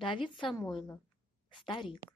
Давид Самойлов. Старик.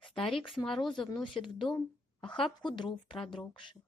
Старик с мороза вносит в дом охапку дров продрогших.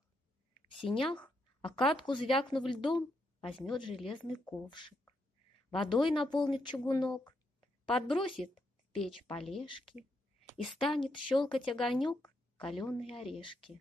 В синях, окатку звякнув льдом, возьмет железный ковшик. Водой наполнит чугунок, подбросит в печь полежки и станет щелкать огонек каленые орешки.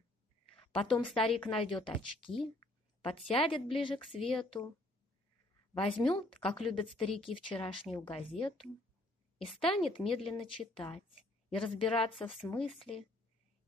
Потом старик найдет очки, подсядет ближе к свету, возьмет, как любят старики, вчерашнюю газету и станет медленно читать и разбираться в смысле,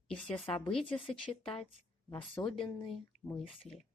и все события сочетать в особенные мысли.